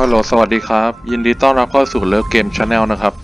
ฮัลโหลสวัสดีครับ ยินดีต้อนรับเข้าสู่เลิฟเกมชาแนลนะครับ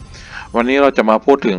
วันนี้เราจะมาพูดถึง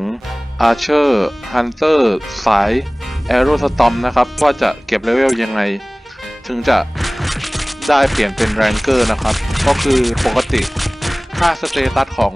Archer Hunter สาย Aero Storm นะครับ ว่าจะเก็บเลเวลยังไง ถึงจะได้เปลี่ยนเป็น Ranker นะครับ ก็คือปกติค่าสเตตัสของ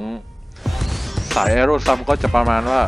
สาย Aero Storm ก็จะประมาณว่า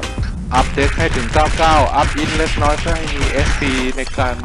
อัปเดตให้ถึง 99 อัพอินเล็กน้อยเพื่อให้มี SP ในการ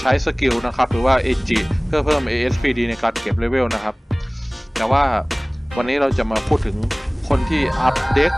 ใช้สกิลนะครับ หรือว่า AG เพื่อเพิ่ม ASPD ในการเก็บเลเวลนะครับ แต่ว่าวันนี้เราจะมาพูดถึงคนที่อัพเด็ก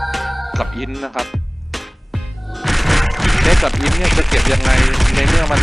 กับอินนะครับเด็กกับอินเนี่ยจะเก็บยังไงในเมื่อมัน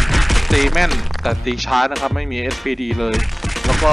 ตีแม่นแต่ตีช้านะครับ ไม่มี SPD เลย แล้วก็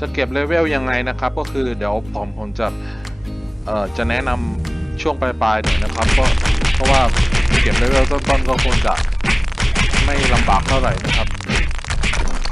จะเก็บเลเวลยังไงนะครับ ก็คือเดี๋ยวผมผมจะเอ่อจะแนะนำช่วงปลายๆหน่อยนะครับก็เพราะว่าเก็บเลเวลต้นๆก็คงจะไม่ลำบากเท่าไหร่นะครับ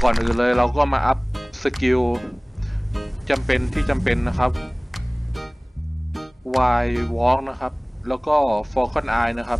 ก่อนอื่นเลยเราก็มาอัพสกิลจำเป็นที่จำเป็นนะครับ Y Walk นะครับ แล้วก็ Falcon Eye นะครับ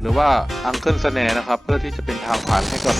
หรือว่า Uncle Snare นะครับ เพื่อที่จะเป็นทางผ่านให้กับ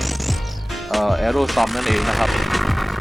เอ่อ Arrow s o m นั่นเองนะครับ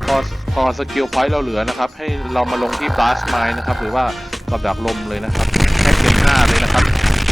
พอพอสกิลพอยต์เราเหลือนะครับ ให้เรามาลงที่ Blast Mine นะครับ หรือว่ากับดักลมเลยนะครับให้เก็บหน้าเลยนะครับ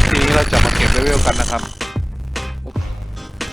ทีนี้เราจะมาเก็บเลเวลกันนะครับ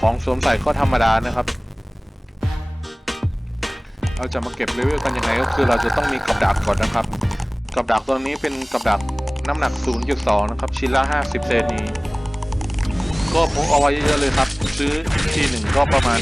ของสวมใส่ก็ธรรมดานะครับ เราจะมาเก็บเลเวลกันยังไงก็คือเราจะต้องมีกับดักก่อนนะครับ กับดักตัวนี้เป็นกับดักน้ำหนัก 0.2 นะครับ ชิ้นละ 50 เซนนีก็พกเอาไว้เยอะเลยครับ ซื้อทีหนึ่งก็ประมาณ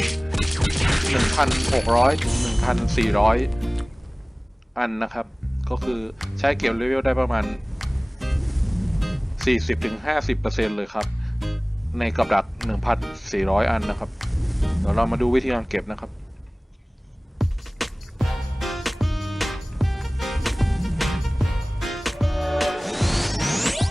1,600 ถึง 1,400 อันนะครับ ก็คือใช้เก็บเลเวลได้ประมาณ 40-50%เลยครับ ในกับดัก 1,400 อันนะครับ เดี๋ยวเรามาดูวิธีการเก็บนะครับ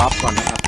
บัฟก่อนนะครับ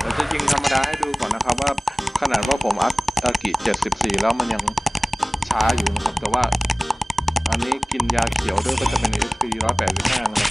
เราจะยิงธรรมดาให้ดูก่อนนะครับ ว่าขนาดว่าผมอัพอากิ74 แล้วมันยังช้าอยู่นะครับ แต่ว่าอันนี้กินยาเขียวด้วยก็จะเป็น SP 185นะครับ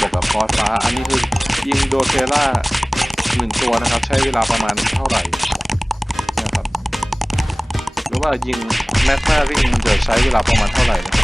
บวกกับคอสฟ้า อันนี้คือยิงโดเทล่าหนึ่งตัวนะครับ ใช้เวลาประมาณเท่าไหร่นะครับหรือว่ายิงแมกมาริงมันจะใช้เวลาประมาณเท่าไหร่นะครับ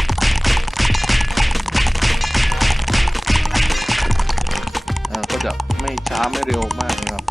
าไม่เร็วมากนะครับ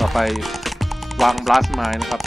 ต่อไปวางบลัสไม้นะครับ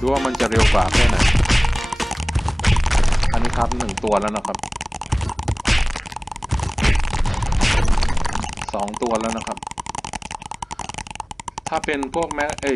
ดูว่ามันจะเร็วกว่าแค่ไหน อันนี้ครับหนึ่งตัวแล้วนะครับสองตัวแล้วนะครับ ถ้าเป็นพวกแมไอ้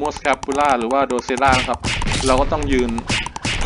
มสแคปูล่าหรือว่าโดเซล่านะครับ เราก็ต้องยืน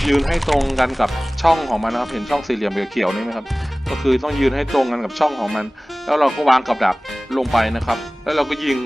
ยืนให้ตรงกันกับช่องของมันนะครับ เห็นช่องสี่เหลี่ยมเขียวๆนี่ไหมครับ ก็คือต้องยืนให้ตรงกันกับช่องของมัน แล้วเราก็วางกับดักลงไปนะครับ แล้วเราก็ยิง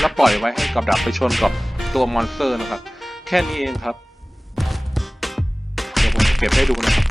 แล้วปล่อยไว้ให้กับดักไปชนกับตัวมอนสเตอร์นะครับ แค่นี้เองครับเดี๋ยวผมเก็บให้ดูนะครับ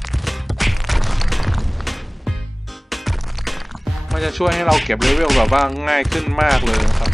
มันจะช่วยให้เราเก็บเลเวลแบบว่าง่ายขึ้นมากเลยนะครับ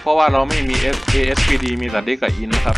เพราะว่าเราไม่มี S ASPD มีแต่เด็กกับอินนะครับ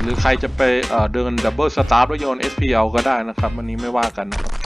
หรือใครจะไปเดินดับเบิลสตาร์แล้วโยน SPL ก็ได้นะครับ วันนี้ไม่ว่ากันนะครับ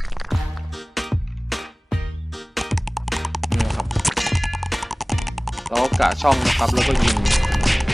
ก็กะช่องนะครับ แล้วก็ยิง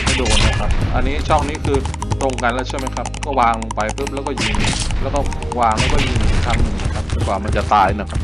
ให้โดนนะครับ อันนี้ช่องนี้คือตรงกันแล้วใช่ไหมครับ ก็วางลงไปปุ๊บแล้วก็ยิง แล้วก็วางแล้วก็ยิงครั้งหนึ่งนะครับจนกว่ามันจะตายนะครับ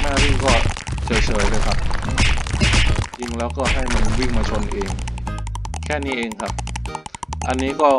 แม่วิ่งก็เฉยๆเลยครับ ยิงแล้วก็ให้มันวิ่งมาชนเอง แค่นี้เองครับ อันนี้ก็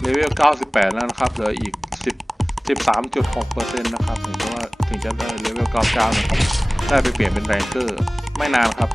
เลเวล 98 แล้วนะครับ เหลืออีก 10 13.6%นะครับ ถึงจะว่าถึงจะได้เลเวล 99 นะครับ ได้ไปเปลี่ยนเป็นแรงเกอร์ ไม่นานครับ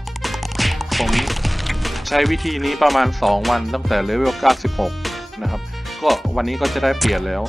ผมใช้วิธีนี้ประมาณ 2 วันตั้งแต่เลเวล 96 นะครับ ก็วันนี้ก็จะได้เปลี่ยนแล้ว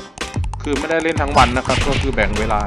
คือไม่ได้เล่นทั้งวันนะครับ ก็คือแบ่งเวลา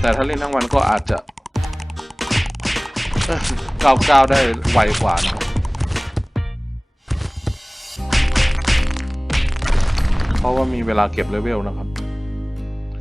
แต่ถ้าเล่นทั้งวันก็อาจจะ99ได้ไวกว่านะครับเพราะว่ามีเวลาเก็บเลเวลนะครับ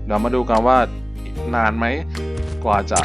เดี๋ยวมาดูกันว่า นานไหมกว่าจะ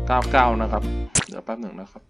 99 นะครับ เดี๋ยวแป๊บหนึ่งนะครับ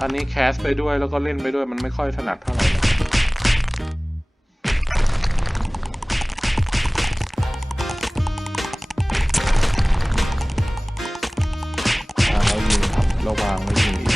อันนี้แคสไปด้วยแล้วก็เล่นไปด้วยมันไม่ค่อยถนัดเท่าไหร่เรายิงครับระวางไว้ดี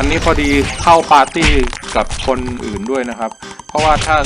อันนี้พอดีเข้าปาร์ตี้กับคนอื่นด้วยนะครับ เพราะว่าถ้า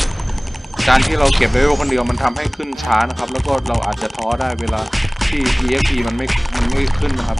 การที่เราเก็บเลเวลคนเดียวมันทำให้ขึ้นช้านะครับ แล้วก็เราอาจจะท้อได้เวลาที่ EFP มันไม่ มันไม่ขึ้นนะครับ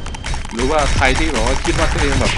หรือว่าใครที่แบบว่าคิดว่าตัวเองแบบ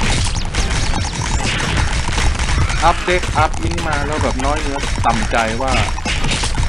อัพเด็กอัพลิงก์มาแล้วแบบน้อยเนื้อต่ำใจว่า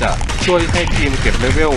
จะช่วยให้ทีมเก็บเลเวล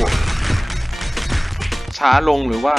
ช้าลงหรือว่า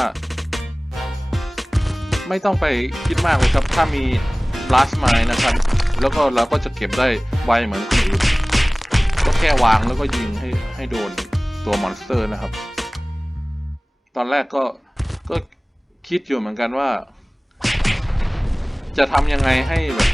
ไม่ต้องไปคิดมากเลยครับ ถ้ามี blast mine นะครับ แล้วก็เราก็จะเก็บได้ไวเหมือนคนอื่นก็แค่วางแล้วก็ยิงให้ให้โดนตัวมอนสเตอร์นะครับ ตอนแรกก็ก็คิดอยู่เหมือนกันว่า จะทำยังไงให้แบบ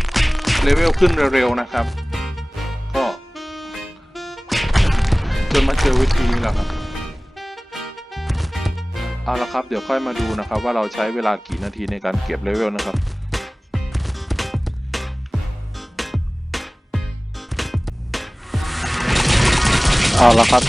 เลเวลขึ้นเร็วๆนะครับ ก็ จนมาเจอวิธีนี้แหละครับเอาละครับ เดี๋ยวค่อยมาดูนะครับ ว่าเราใช้เวลากี่นาทีในการเก็บเลเวลนะครับ เอาละครับ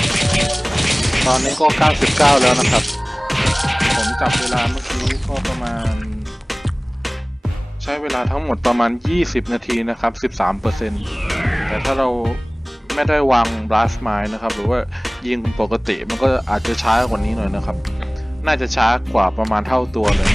ตอนนี้ก็ 99 แล้วนะครับ ผมจับเวลาเมื่อกี้ก็ประมาณ ใช้เวลาทั้งหมดประมาณ 20 นาทีนะครับ 13%แต่ถ้าเราไม่ได้วาง blast mine นะครับ หรือว่ายิงปกติมันก็อาจจะช้ากว่านี้หน่อยนะครับ น่าจะช้ากว่าประมาณเท่าตัวเลย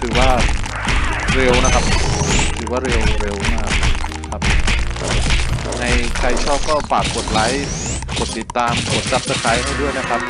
คือว่าเร็วนะครับ ถือว่าเร็วเร็วมาก ใครชอบก็ฝากกดไลค์ กดติดตาม กด s u b สไครต์ให้ด้วยนะครับ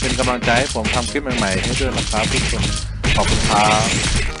เป็นกำลังใจให้ผมทำคลิปใหม่ๆให้ด้วยนะครับทุกคน ขอบคุณครับ